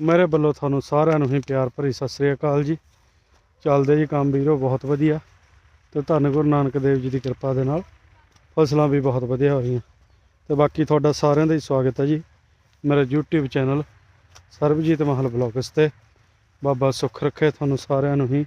ਮੇਰੇ ਵੱਲੋਂ ਤੁਹਾਨੂੰ ਸਾਰਿਆਂ ਨੂੰ ਹੀ ਪਿਆਰ ਭਰੀ ਸਤਿ ਸ੍ਰੀ ਅਕਾਲ ਜੀ। ਚੱਲਦੇ ਜੀ ਕੰਮ ਵੀਰੋ, ਬਹੁਤ ਵਧੀਆ। ਤੇ ਧੰਨ ਗੁਰੂ ਨਾਨਕ ਦੇਵ ਜੀ ਦੀ ਕਿਰਪਾ ਦੇ ਨਾਲ ਫਸਲਾਂ ਵੀ ਬਹੁਤ ਵਧੀਆ ਹੋ ਰਹੀਆਂ। ਤੇ ਬਾਕੀ ਤੁਹਾਡਾ ਸਾਰਿਆਂ ਦਾ ਹੀ ਸਵਾਗਤ ਹੈ ਜੀ ਮੇਰੇ YouTube ਚੈਨਲ ਸਰਬਜੀਤ ਮਹਲ ਬਲੌਗਸ ਤੇ। ਬਾਬਾ ਸੁੱਖ ਰੱਖੇ, ਤੁਹਾਨੂੰ ਸਾਰਿਆਂ ਨੂੰ ਹੀ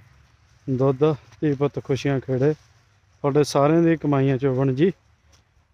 ਦੁੱਧ, ਧੀ ਪੁੱਤ ਖੁਸ਼ੀਆਂ ਖੇੜੇ। ਤੁਹਾਡੇ ਸਾਰਿਆਂ ਦੀ ਕਮਾਈਆਂ ਚੋਂ ਬਣ ਜੀ,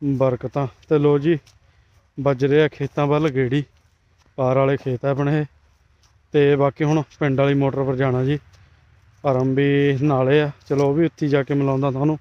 ਬਰਕਤਾਂ। ਤੇ ਲੋ ਜੀ, ਵੱਜ ਰਿਹਾ ਖੇਤਾਂ ਵੱਲ ਗੇੜੀ। ਪਾਰ ਵਾਲੇ ਖੇਤ ਆ ਬਣੇ ਤੇ ਬਾਕੀ ਹੁਣ ਪਿੰਡ ਵਾਲੀ ਮੋਟਰ ਪਰ ਜਾਣਾ ਜੀ। ਭਰਮ ਵੀ ਨਾਲੇ ਆ। ਚਲੋ ਉਹ ਵੀ ਉੱਥੇ ਜਾ ਕੇ ਮਿਲਾਉਂਦਾ ਤੁਹਾਨੂੰ।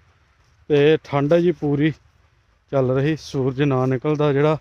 ਤੇ ਠੰਡ ਹੈ ਜੀ ਪੂਰੀ। ਚੱਲ ਰਹੀ। ਸੂਰਜ ਨਾ ਨਿਕਲਦਾ ਜਿਹੜਾ,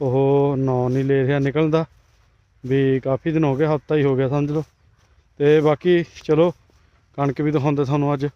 ਉਹ ਨਾਂ ਨਹੀਂ ਲੈ ਰਿਹਾ ਨਿਕਲਦਾ। ਵੀ ਕਾਫੀ ਦਿਨ ਹੋ ਗਏ, ਹਫਤਾ ਹੀ ਹੋ ਗਿਆ ਸਮਝ ਲਓ। ਤੇ ਬਾਕੀ ਚਲੋ, ਕਣਕ ਵੀ ਦਿਖਾਉਂਦੇ ਤੁਹਾਨੂੰ ਅੱਜ।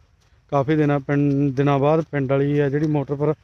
ਕਾਫੀ ਦਿਨਾਂ ਪਿੰਡ ਦਿਨਾਂ ਬਾਅਦ ਪਿੰਡ ਵਾਲੀ ਆ ਜਿਹੜੀ ਮੋਟਰ ਪਰ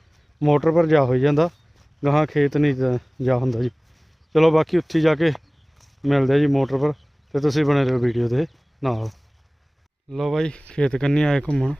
ਮੋਟਰ ਪਰ ਜਾ ਹੋਈ ਜਾਂਦਾ। ਗਾਹਾਂ ਖੇਤ ਨਹੀਂ ਜਾ- ਜਾ ਹੁੰਦਾ ਜੀ। ਚਲੋ ਬਾਕੀ ਉੱਥੇ ਜਾ ਕੇ ਮਿਲਦੇ ਜੀ ਮੋਟਰ ਪਰ ਤੇ ਤੁਸੀਂ ਬਣੇ ਰਹੋ ਵੀਡੀਓ ਦੇ ਨਾਲ। ਲੋ ਬਾਈ ਖੇਤ ਕੰਨੀ ਆਏ ਘੁੰਮਣ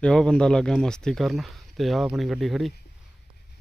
ਤੇ ਉਹ ਬੰਦਾ ਲੱਗਾ ਮਸਤੀ ਕਰਨ ਤੇ ਆ ਆਪਣੀ ਗੱਡੀ ਖੜੀ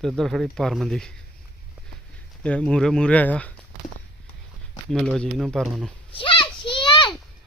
ਤੇ ਇੱਧਰ ਖੜੀ ਪਰਮ ਦੀ। ਤੇ ਮੂਰੇ ਮੂਰੇ ਆਇਆ। ਮਿਲੋ ਜੀ ਇਹਨੂੰ ਪਰਮ ਨੂੰ।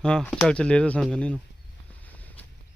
ਹਾਂ ਚੱਲ ਚੱਲੇ ਤੇ ਸੰਗ ਨਹੀਂ ਨੂੰ।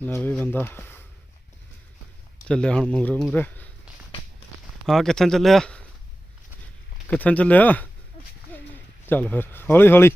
ਲੈ ਵੀ ਬੰਦਾ ਚੱਲਿਆ ਹੁਣ ਮੂਰੇ ਮੂਰੇ ਹਾਂ ਕਿੱਥੇ ਚੱਲਿਆ? ਕਿੱਥੇ ਚੱਲਿਆ? ਚੱਲ ਫਿਰ, ਹੌਲੀ ਹੌਲੀ।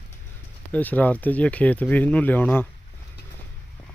ਇਹ ਸ਼ਰਾਰਤੀ ਜੀ ਖੇਤ ਵੀ ਇਹਨੂੰ ਲਿਆਉਣਾ,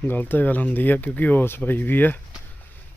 ਗਲਤ ਗੱਲ ਹੁੰਦੀ ਹੈ ਕਿਉਂਕਿ ਉਸ ਪਈ ਵੀ ਹੈ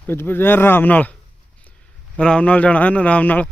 ਵਿੱਚ ਵਿੱਚ ਆਰਾਮ ਨਾਲ ਆਰਾਮ ਨਾਲ ਜਾਣਾ ਹੈ ਨਾ, ਆਰਾਮ ਨਾਲ।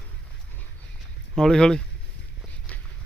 ਹੌਲੀ ਹੌਲੀ।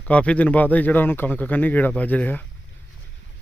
ਕਾਫੀ ਦਿਨ ਬਾਅਦ ਇਹ ਜਿਹੜਾ ਹੁਣ ਕਣਕ ਕੰਨੀ ਗੇੜਾ ਵੱਜ ਰਿਹਾ,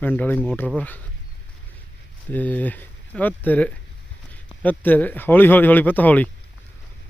ਪਿੰਡ ਵਾਲੀ ਮੋਟਰ ਪਰ। ਤੇ ਆ ਤੇਰੇ ਆ ਤੇਰੇ, ਹੌਲੀ ਹੌਲੀ ਹੌਲੀ ਪਤਾ, ਹੌਲੀ।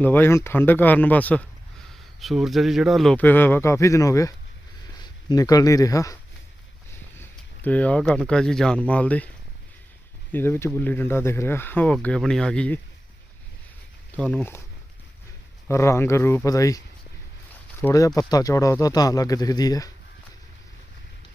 ਲੋ ਬਾਈ, ਹੁਣ ਠੰਡ ਕਾਰਨ ਬਸ ਸੂਰਜ ਜੀ ਜਿਹੜਾ ਲੋਪੇ ਹੋਇਆ ਵਾ, ਕਾਫੀ ਦਿਨ ਹੋ ਗਏ। ਨਿਕਲ ਨਹੀਂ ਰਿਹਾ। ਤੇ ਆਹ ਕਣਕ ਆ ਜੀ ਜਾਨ ਮਾਲ ਦੀ। ਇਹਦੇ ਵਿੱਚ ਗੁੱਲੀ ਡੰਡਾ ਦਿਖ ਰਿਹਾ। ਉਹ ਅੱਗੇ ਆਪਣੀ ਆ ਗਈ ਜੀ। ਤੁਹਾਨੂੰ ਰੰਗ ਰੂਪ ਦਾ ਹੀ ਥੋੜਾ ਜਿਹਾ ਪੱਤਾ ਚੌੜਾ ਉਹਦਾ ਤਾਂ ਲੱਗ ਦਿਖਦੀ ਹੈ।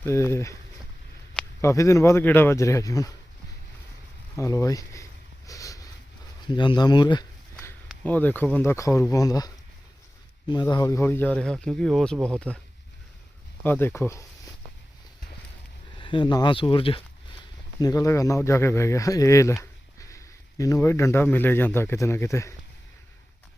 ਤੇ ਕਾਫੀ ਦਿਨ ਬਾਅਦ ਕਿਹੜਾ ਵੱਜ ਰਿਹਾ ਜੀ ਹੁਣ? ਹਲੋ ਬਾਈ। ਜਾਂਦਾ ਮੂਰੇ ਉਹ ਦੇਖੋ ਬੰਦਾ ਖੌਰੂ ਪਾਉਂਦਾ। ਮੈਂ ਤਾਂ ਹੌਲੀ ਹੌਲੀ ਜਾ ਰਿਹਾ ਕਿਉਂਕਿ ਓਸ ਬਹੁਤ ਹੈ। ਆਹ ਦੇਖੋ। ਇਹ ਨਾ ਸੂਰਜ ਨਿਕਲਦਾ ਕਰਨਾ, ਉਹ ਜਾ ਕੇ ਬਹਿ ਗਿਆ। ਇਹ ਲੈ, ਇਹਨੂੰ ਬਈ ਡੰਡਾ ਮਿਲੇ ਜਾਂਦਾ ਕਿਤੇ ਨਾ ਕਿਤੇ,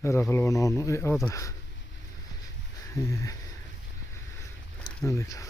ਰਫਲ ਬਣਾਉਣ ਨੂੰ। ਇਹ ਉਹ ਤਾਂ, ਇਹ ਦੇਖੋ।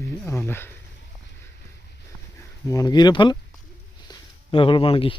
ਇਹ ਆ ਲੈ, ਬਣ ਗਈ ਰਫਲ? ਰਫਲ ਬਣ ਗਈ।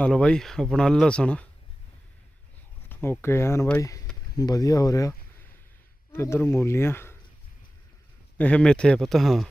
ਆ ਲਓ ਬਾਈ, ਆਪਣਾ ਲਸਣ। ਓਕੇ ਐਨ ਬਾਈ। ਵਧੀਆ ਹੋ ਰਿਹਾ। ਤੇ ਉਧਰ ਮੂਲੀਆਂ। ਇਹ ਮੇਥੇ ਆ ਪੁੱਤ, ਹਾਂ।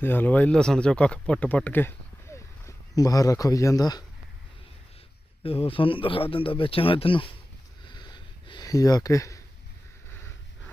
ਤੇ ਆ ਲਓ ਲਸਣ ਚੋਂ ਕੱਖ ਪੱਟ ਪੱਟ ਕੇ ਬਾਹਰ ਰੱਖ ਵੀ ਜਾਂਦਾ। ਤੇ ਹੋਰ ਤੁਹਾਨੂੰ ਦਿਖਾ ਦਿੰਦਾ ਵਿੱਚ ਮੈਂ ਤੈਨੂੰ ਜਾ ਕੇ।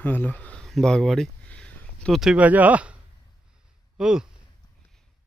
ਆ ਲਓ, ਬਾਗਵਾੜੀ। ਤੂੰ ਉੱਥੇ ਹੀ ਬਹਿ ਜਾ। ਓ ਤੂੰ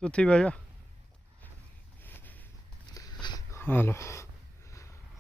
ਉੱਥੇ ਬਹਿ ਜਾ। ਆ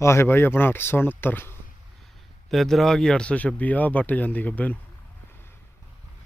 ਲਓ ਆਹੇ ਬਾਈ, ਆਪਣਾ 869 ਤੇ ਇਧਰ ਆ ਗਈ 826 ਆ ਵੱਟ ਜਾਂਦੀ ਗੱਬੇ ਨੂੰ।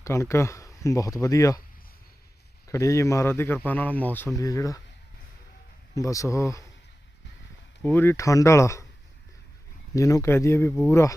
ਕਣਕ ਬਹੁਤ ਵਧੀਆ। ਖੜੀ ਜੀ, ਮਹਾਰਾਜ ਦੀ ਕਿਰਪਾ ਨਾਲ ਮੌਸਮ ਵੀ ਜਿਹੜਾ। ਬਸ ਉਹ ਪੂਰੀ ਠੰਡ ਵਾਲਾ, ਜਿਹਨੂੰ ਕਹਿ ਦਈਏ ਵੀ ਪੂਰਾ।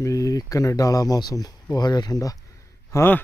ਵੀ ਕੈਨੇਡਾ ਵਾਲਾ ਮੌਸਮ ਉਹ ਜਿਹਾ ਠੰਡਾ। ਹਾਂ,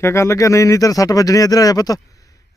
ਕਿਆ ਕਰਨ ਲੱਗਿਆ? ਨਹੀਂ ਨਹੀਂ, ਤੇਰੇ ਸੱਟ ਵੱਜਣੀ ਇੱਧਰ ਆ ਜਾ ਪੁੱਤ।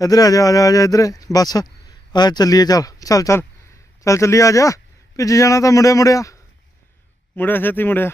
ਇੱਧਰ ਆ ਜਾ ਆ ਜਾ, ਆ ਇੱਧਰ। ਬਸ, ਆ ਚੱਲੀਏ, ਚੱਲ ਚੱਲ ਚੱਲ। ਚੱਲ ਚੱਲੀਏ ਆ ਜਾ। ਭਿੱਜ ਜਾਣਾ ਤਾਂ ਮੁੜਿਆ ਮੁੜਿਆ ਮੁੜਿਆ ਛੇਤੀ ਮੁੜਿਆ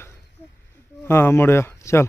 ਹਾਂ ਮੁੜਿਆ ਚੱਲ।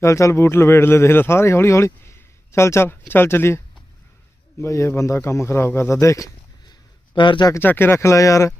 ਚੱਲ ਚੱਲ ਬੂਟ ਲਵੇੜ ਲੈ, ਦੇਖ ਲੈ ਸਾਰੇ ਹੌਲੀ ਹੌਲੀ। ਚੱਲ ਚੱਲ ਚੱਲ ਚੱਲੀਏ। ਬਈ ਇਹ ਬੰਦਾ ਕੰਮ ਖਰਾਬ ਕਰਦਾ, ਦੇਖ। ਪੈਰ ਚੱਕ ਚੱਕ ਕੇ ਰੱਖ ਲੈ ਯਾਰ।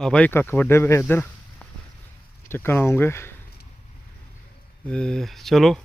ਆ ਬਾਈ ਕੱਖ ਵੱਡੇ ਪਏ ਇੱਧਰ। ਚੱਕਣ ਆਉਂਗੇ। ਤੇ ਚਲੋ,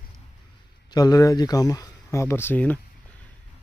ਚੱਲ ਰਿਹਾ ਜੀ ਕੰਮ। ਆ ਬਰਸੀਨ।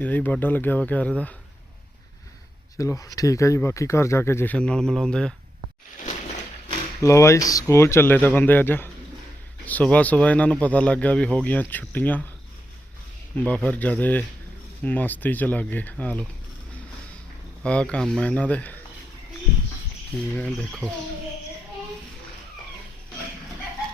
ਇਹਦਾ ਹੀ ਬਾਡਾ ਲੱਗਿਆ ਵਾ ਕਿਆਰੇ ਦਾ। ਚਲੋ, ਠੀਕ ਹੈ ਜੀ, ਬਾਕੀ ਘਰ ਜਾ ਕੇ ਜਸ਼ਨ ਨਾਲ ਮਿਲਾਉਂਦੇ ਆ। ਲੋ ਬਾਈ, ਸਕੂਲ ਚੱਲੇ ਤੇ ਬੰਦੇ ਅੱਜ। ਸਵੇਰ ਸਵੇਰ ਇਹਨਾਂ ਨੂੰ ਪਤਾ ਲੱਗ ਗਿਆ ਵੀ ਹੋ ਗਈਆਂ ਛੁੱਟੀਆਂ। ਬਾ ਫਿਰ ਜਦੇ ਮਸਤੀ ਚ ਲੱਗ ਗਏ। ਆ ਲੋ ਆਹ ਕੰਮ ਹੈ ਇਹਨਾਂ ਦੇ। ਇਹ ਦੇਖੋ।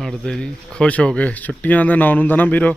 ਹਟਦੇ ਨਹੀਂ ਖੁਸ਼ ਹੋ ਗਏ। ਛੁੱਟੀਆਂ ਦਾ ਨਾਂ ਹੁੰਦਾ ਨਾ ਵੀਰੋ,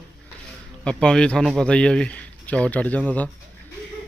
ਆਪਾਂ ਵੀ ਤੁਹਾਨੂੰ ਪਤਾ ਹੀ ਹੈ ਵੀ ਚੌ ਚੜ ਜਾਂਦਾ ਤਾਂ।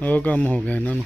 ਉਹ ਕੰਮ ਹੋ ਗਿਆ ਇਹਨਾਂ ਨੂੰ।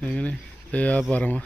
ਠੀਕ ਨੇ? ਤੇ ਆ ਪਰਮ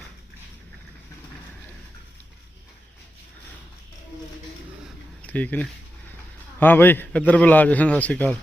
ਠੀਕ ਨੇ? ਹਾਂ ਬਈ ਇੱਧਰ ਬੁਲਾ ਜਸ਼ਨ ਸਤਿ ਸ਼੍ਰੀ ਅਕਾਲ।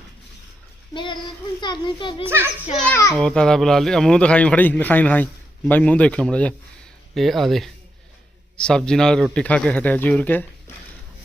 ਉਹ ਤਾਂ ਦਾ ਬੁਲਾ ਲਈ। ਮੂੰਹ ਦਿਖਾਈ ਫੜੀ ਦਿਖਾਈ ਦਿਖਾਈ। ਬਾਈ ਮੂੰਹ ਦੇਖਿਓ ਮੜਾ ਜਾ ਇਹ ਆ ਦੇ ਸਬਜ਼ੀ ਨਾਲ ਰੋਟੀ ਖਾ ਕੇ ਹਟਿਆ ਜੂਰ ਕੇ।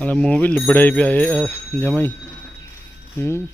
ਹਲੇ ਮੂੰਹ ਵੀ ਲਿਬੜਿਆ ਹੀ ਪਿਆ ਇਹ ਜਮਾ ਹੀ। ਹੂੰ।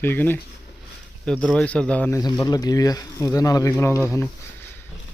ਠੀਕ ਨੇ? ਤੇ ਉਧਰ ਬਾਈ ਸਰਦਾਰ ਨੇ ਸੰਭਰ ਲੱਗੀ ਵੀ ਆ ਉਹਦੇ ਨਾਲ ਵੀ ਮਿਲਾਉਂਦਾ ਤੁਹਾਨੂੰ।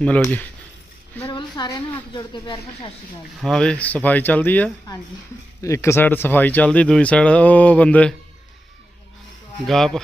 ਮਿਲੋ ਜੀ। ਮੇਰੇ ਵੱਲ ਸਾਰਿਆਂ ਨੂੰ ਹੱਥ ਜੋੜ ਕੇ ਪਿਆਰ ਭਰ ਸਤਿ ਸ਼੍ਰੀ ਅਕਾਲ। ਹਾਂ ਵੀ ਸਫ਼ਾਈ ਚੱਲਦੀ ਆ? ਹਾਂਜੀ। ਇੱਕ ਸਾਈਡ ਸਫ਼ਾਈ ਚੱਲਦੀ ਦੂਜੀ ਸਾਈਡ ਉਹ ਬੰਦੇ ਗਾਪ ਹੀ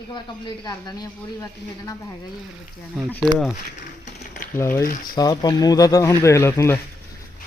ਇੱਕ ਵਾਰ ਕੰਪਲੀਟ ਕਰ ਦੇਣੀ ਆ ਪੂਰੀ ਬਾਕੀ ਖੇਡਣਾ ਤਾਂ ਹੈਗਾ ਹੀ ਆ ਫਿਰ ਬੱਚਿਆਂ ਨੇ। ਅੱਛਾ। ਲੈ ਬਾਈ ਸਾਹ ਪੰਮੂ ਦਾ ਤਾਂ ਹੁਣ ਦੇਖ ਲੈ ਤੂੰ ਲੈ।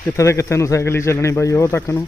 ਕਿੱਥੇ ਤੇ ਕਿੱਥੇ ਨੂੰ ਸਾਈਕਲ ਹੀ ਚੱਲਣੀ ਬਾਈ ਉਹ ਤੱਕ ਨੂੰ।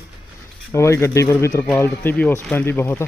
ਉਹ ਬਾਈ ਗੱਡੀ ਪਰ ਵੀ ਤਰਪਾਲ ਦਿੱਤੀ ਵੀ ਉਸ ਪੈਂਦੀ ਬਹੁਤ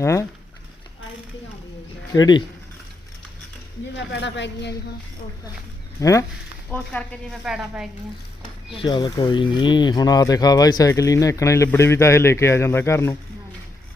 ਹੈ? ਕਿਹੜੀ? ਜਿਵੇਂ ਪੈੜਾ ਪੈ ਗਈਆਂ ਜੀ ਹੁਣ ਉਸ ਕਰਕੇ। ਹੈ? ਉਸ ਕਰਕੇ ਜਿਵੇਂ ਪੈੜਾ ਪੈ ਗਈਆਂ। ਚੱਲ ਕੋਈ ਨਹੀਂ ਹੁਣ ਆ ਦੇਖਾ ਬਾਈ ਸਾਈਕਲ ਹੀ ਨੇ ਇੱਕਣਾ ਹੀ ਲਿਬੜੀ ਵੀ ਤਾਂ ਇਹ ਲੈ ਕੇ ਆ ਜਾਂਦਾ ਘਰ ਨੂੰ।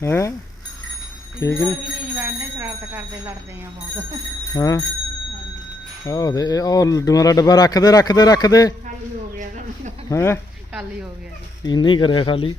ਹੈ? ਠੀਕ ਨੇ ਵੀ ਨਹੀਂ ਬੈਠਦੇ ਸ਼ਰਾਰਤ ਕਰਦੇ ਲੜਦੇ ਆ ਬਹੁਤ। ਹਾਂ? ਆਹ ਦੇ ਇਹ ਉਹ ਲੱਡੂਆਂ ਦਾ ਡੱਬਾ ਰੱਖਦੇ ਰੱਖਦੇ ਰੱਖਦੇ। ਖਾਲੀ ਹੋ ਗਿਆ ਤਾਂ ਹੈ? ਖਾਲੀ ਹੋ ਗਿਆ ਜੀ। ਇੰਨੇ ਹੀ ਕਰਿਆ ਖਾਲੀ।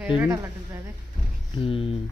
ਇਹਦੇ। ਹੂੰ।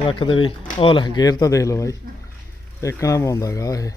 ਰੱਖਦੇ ਵੀ। ਉਹ ਲੈ ਗੇਰ ਤਾਂ ਦੇਖ ਲਓ ਬਾਈ। ਇੱਕਣਾ ਪਾਉਂਦਾਗਾ ਇਹ।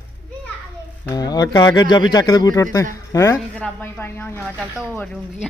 ਹਾਂ ਆ ਕਾਗਜ਼ ਜਾਂ ਵੀ ਚੱਕਦੇ ਬੂਟ ਉੱਤੇ ਹੈ? ਖਰਾਬਾਂ ਹੀ ਪਾਈਆਂ ਹੋਈਆਂ ਵਾ ਚੱਲ ਤਾਂ ਹੋ ਜੂੰਗੀਆਂ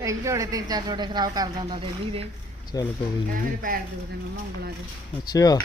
ਕਈ ਝੋੜੇ ਤਿੰਨ ਚਾਰ ਝੋੜੇ ਖਰਾਬ ਕਰ ਦਿੰਦਾ ਡੇਲੀ ਦੇ। ਚੱਲ ਕੋਈ ਮੇਰੇ ਨਹੀਂ। ਪੈਰ ਦੁਖਦੇ ਮੰਮਾ ਉਂਗਲਾਂ 'ਚ ਅੱਛਾ।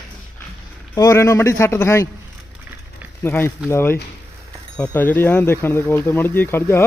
ਹੋਰ ਇਹਨੂੰ ਮੜੀ ਸੱਟ ਦਿਖਾਈ। ਦਿਖਾਈ ਲੈ ਬਾਈ। ਸੱਟ ਆ ਜਿਹੜੀ ਐਂ ਦੇਖਣ ਦੇ ਕੋਲ ਤੇ ਮੜ ਜੀ ਖੜ ਜਾ।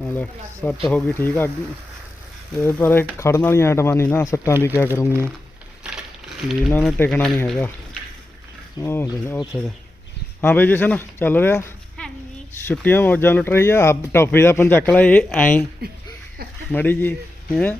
ਹਾਂ ਲੈ ਸੱਟ ਹੋ ਗਈ ਠੀਕ ਆ। ਅੱਗੇ ਇਹ ਪਰ ਇਹ ਖੜਨ ਵਾਲੀਆਂ ਆਈਟਮਾਂ ਨਹੀਂ ਨਾ ਸੱਟਾਂ ਦੀ ਕਿਆ ਕਰੂੰਗੀਆਂ। ਵੀ ਇਹਨਾਂ ਨੇ ਟਿਕਣਾ ਨਹੀਂ ਹੈਗਾ। ਉਹ ਦੇਖ ਉੱਥੇ ਦੇ। ਹਾਂ ਬਈ ਜਸ਼ਨ ਚੱਲ ਰਿਹਾ? ਹਾਂਜੀ। ਛੁੱਟੀਆਂ ਮੌਜਾਂ ਲੁੱਟ ਰਹੀ ਆ। ਟੋਪੀ ਦਾ ਪੰਜਕ ਲੈ ਇਹ ਐਂ। ਮੜੀ ਜੀ ਹੈ?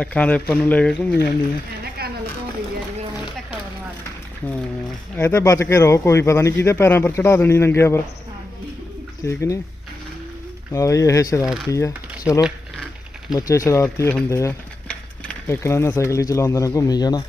ਅੱਖਾਂ ਦੇ ਉੱਪਰ ਨੂੰ ਲੈ ਕੇ ਘੁੰਮੀ ਜਾਂਦੀ ਹੈ ਹਾਂ ਇਹ ਤੇ ਬਚ ਕੇ ਰਹੋ ਕੋਈ ਪਤਾ ਨਹੀਂ ਕਿਹਦੇ ਪੈਰਾਂ ਪਰ ਚੜਾ ਦੇਣੀ ਨੰਗਿਆਂ ਪਰ। ਠੀਕ ਨਹੀਂ ਆ ਬਈ ਇਹ ਸ਼ਰਾਰਤੀ ਆ। ਚਲੋ ਬੱਚੇ ਸ਼ਰਾਰਤੀ ਹੁੰਦੇ ਆ। ਇੱਕ ਨਾ ਸਾਈਕਲ ਹੀ ਚਲਾਉਂਦੇ ਨੇ ਘੁੰਮੀ ਜਾਣਾ।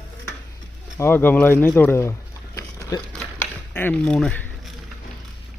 ਆਹ ਗਮਲਾ ਇੰਨਾ ਹੀ ਤੋੜਿਆ ਵਾ। ਤੇ ਐਮੂ ਨੇ।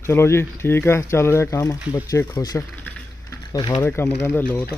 ਚਲੋ ਜੀ ਠੀਕ ਆ ਚੱਲ ਰਿਹਾ ਕੰਮ ਬੱਚੇ ਖੁਸ਼ ਤਾਂ ਸਾਰੇ ਕੰਮ ਕਹਿੰਦੇ ਲੋਟ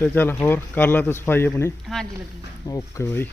ਤੇ ਚੱਲ ਹੋਰ ਕਰ ਲੈ ਤੂੰ ਸਫ਼ਾਈ ਆਪਣੀ। ਹਾਂਜੀ ਲੱਗੀ ਆ। ਓਕੇ ਬਾਈ।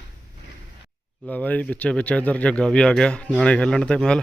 ਲੈ ਬਾਈ ਵਿੱਚੇ ਵਿੱਚ ਇੱਧਰ ਜੱਗਾ ਵੀ ਆ ਗਿਆ ਨਿਆਣੇ ਖੇਲਣ ਤੇ ਮਹਿਲ।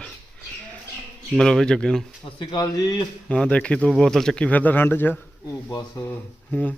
ਮਿਲੋ ਬਈ ਜੱਗੇ ਨੂੰ। ਸਤਿ ਸ਼੍ਰੀ ਅਕਾਲ ਜੀ। ਹਾਂ ਦੇਖੀ ਤੂੰ ਬੋਤਲ ਚੱਕੀ ਫਿਰਦਾ ਠੰਡ 'ਚ। ਉਹ ਬਸ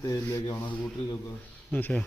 ਤੇਲ ਲੈ ਕੇ ਆਉਣਾ ਸਕੂਟਰੀ ਜੋਗਾ। ਅੱਛਾ।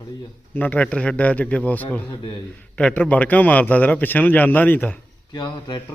ਖੜੀ ਆ। ਨਾ ਟਰੈਕਟਰ ਛੱਡਿਆ ਜੱਗੇ ਬੌਸ ਕੋਲ। ਟਰੈਕਟਰ ਛੱਡਿਆ ਜੀ। ਟਰੈਕਟਰ ਬੜਕਾ ਮਾਰਦਾ ਤੇਰਾ ਪਿੱਛੇ ਨੂੰ ਜਾਂਦਾ ਨਹੀਂ ਤਾਂ। ਕਿਆ ਟਰੈਕਟਰ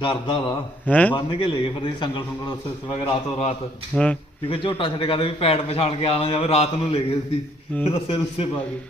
ਡਰਦਾ ਦਾ ਹੈਂ? ਬੰਨ ਕੇ ਲੈ ਗਏ ਫਿਰ ਅਸੀਂ ਸੰਗਲ ਸੰਗਲ ਉਸ ਉਸ ਵਗੈਰਾ ਰਾਤੋਂ ਰਾਤ। ਹਾਂ। ਕਿਉਂਕਿ ਝੋਟਾ ਛੱਡ ਕੇ ਵੀ ਪੈੜ ਪਛਾਣ ਕੇ ਆਣਾ ਜਾਵੇ ਰਾਤ ਨੂੰ ਲੈ ਗਏ ਸੀ। ਰੱਸੇ ਰੁੱਸੇ ਪਾ ਕੇ।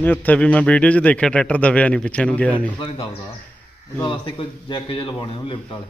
ਨਹੀਂ ਉੱਥੇ ਵੀ ਮੈਂ ਵੀਡੀਓ 'ਚ ਦੇਖਿਆ ਟਰੈਕਟਰ ਦਬਿਆ ਨਹੀਂ ਪਿੱਛੇ ਨੂੰ ਗਿਆ ਨਹੀਂ। ਪਤਾ ਨਹੀਂ ਦਬਦਾ। ਉਹਦਾ ਵਾਸਤੇ ਕੋਈ ਜੈਕ ਜੇ ਲਵਾਉਣੇ ਉਹਨੂੰ ਲਿਫਟ ਵਾਲੇ।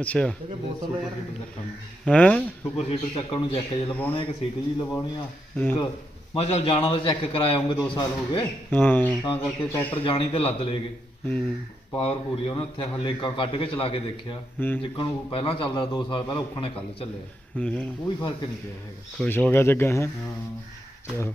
ਅੱਛਾ। ਸੁਪਰ ਸੀਟਰ ਚੱਕਣ ਨੂੰ। ਹੈ? ਸੁਪਰ ਸੀਟਰ ਚੱਕਣ ਨੂੰ ਜੈਕ ਜੇ ਲਵਾਉਣੇ ਆ ਇੱਕ ਸੀਟ ਜੀ ਲਵਾਉਣੀ ਆ ਇੱਕ ਮੈਂ ਚੱਲ ਜਾਣਾ ਤਾਂ ਚੈੱਕ ਕਰਾਇਆਉਂਗੇ 2 ਸਾਲ ਹੋ ਗਏ। ਹਾਂ। ਤਾਂ ਕਰਕੇ ਟਰੈਕਟਰ ਜਾਣੀ ਤੇ ਲੱਦ ਲੈ ਗਏ। ਹੂੰ। ਪਾਵਰ ਪੂਰੀ ਆ, ਉਹਨੇ ਉੱਥੇ ਹਲੇਕਾਂ ਕੱਢ ਕੇ ਚਲਾ ਕੇ ਦੇਖਿਆ। ਹੂੰ। ਜਿੱਕਣ ਉਹ ਪਹਿਲਾਂ ਚੱਲਦਾ 2 ਸਾਲ ਪਹਿਲਾਂ ਉੱਖਣੇ ਕੱਲ ਚੱਲਿਆ। ਅੱਛਾ। ਕੋਈ ਫ਼ਰਕ ਨਹੀਂ ਪਿਆ ਹੈਗਾ। ਖੁਸ਼ ਹੋ ਗਿਆ ਜੱਗਾ ਹੈ? ਹਾਂ। ਚਲੋ।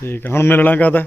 ਠੀਕ ਆ ਹੁਣ ਮਿਲਣਾ ਕਾਦਾ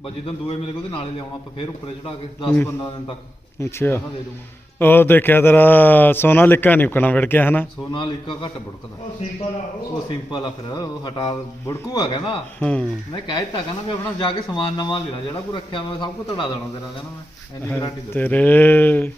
ਬਸ ਜਦੋਂ ਦੂਏ ਮਿਲੇ ਉਹਦੇ ਨਾਲ ਹੀ ਲਿਆਉਣਾ ਆਪਾਂ ਫੇਰ ਉੱਪਰੇ ਚੜਾ ਕੇ 10 15 ਦਿਨ ਤੱਕ। ਅੱਛਾ। ਉਹਨਾਂ ਦੇ ਦੂੰਗਾ ਉਹ ਦੇਖਿਆ ਤੇਰਾ ਸੋਨਾ ਲਿਕਾ ਨਹੀਂ ਉਕਣਾ ਵੜ ਗਿਆ ਹਨਾ? ਸੋਨਾ ਲੀਕਾ ਘੱਟ ਬੁੜਕਦਾ। ਉਹ ਸਿੰਪਲ ਆ ਉਹ। ਸਿੰਪਲ ਆ ਫਿਰ ਉਹ ਹਟਾ ਬੁੜਕੂਗਾ ਕਹਿੰਦਾ। ਹਾਂ। ਮੈਂ ਕਹਿ ਦਿੱਤਾ ਕਹਿੰਦਾ ਵੀ ਆਪਣਾ ਜਾ ਕੇ ਸਮਾਨ ਨਵਾਂ ਲੈਣਾ ਜਿਹੜਾ ਕੋ ਰੱਖਿਆ ਮੈਂ ਸਭ ਕੁ ਤੜਾ ਦੇਣਾ ਤੇਰਾ ਕਹਿੰਦਾ ਮੈਂ ਇੰਨੀ ਗਾਰੰਟੀ ਦੇ ਤੇਰੇ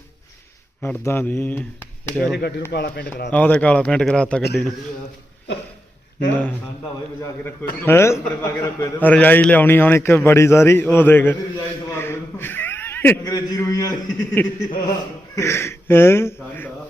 ਹਟਦਾ ਨਹੀਂ। ਚਲੋ। ਗੱਡੀ ਨੂੰ ਕਾਲਾ ਪੇਂਟ ਕਰਾ ਆਹ ਉਹਦੇ ਕਾਲਾ ਪੈਂਟ ਕਰਾਤਾ ਗੱਡੀ ਨੂੰ। ਨਾ। ਠੰਡਾ ਹੋਏ ਵਜਾ ਕੇ ਰੱਖੋ ਇਹਨੂੰ ਪਾ ਕੇ ਰੱਖੋ ਇਹਦੇ ਰਜਾਈ ਲਿਆਉਣੀ ਹੁਣ ਇੱਕ ਬੜੀ ਸਾਰੀ ਉਹ ਦੇਖ। ਰਜਾਈ ਅੰਗਰੇਜ਼ੀ ਰੂਈ ਵਾਲੀ। ਹੈ? ਠੰਡਾ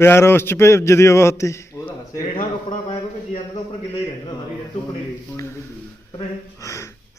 ਯਾਰ ਉਸ ਚ ਭੇਜਦੀ ਉਹ ਬਹੁਤੀ ਉਹਦਾ ਸੇਠਾ ਕੱਪੜਾ ਪਾਇਆ ਕੋ ਭੇਜੀ ਜਾਂਦਾ ਤਾਂ ਉੱਪਰ ਗਿੱਲਾ ਹੀ ਰਹਿੰਦਾ ਸਾਰੀ ਧੁੱਪ ਨਹੀਂ ਗਈ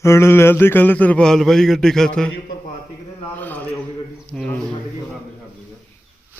ਹੁਣ ਲੈਂਦੀ ਕੱਲ ਤਰਪਾਲ ਪਾਈ ਗੱਡੀ ਖਾਤਾ ਉੱਪਰ ਪਾਤੀ ਕਿਤੇ ਨਾਲ ਲਾ ਦੇ ਹੋਗੀ ਗੱਡੀ। ਨਾਲ ਛੱਡ ਗਈ।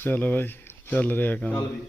ਚਲੋ ਬਾਈ ਚੱਲ ਰਿਹਾ ਚੱਲ ਕੰਮ ਵੀ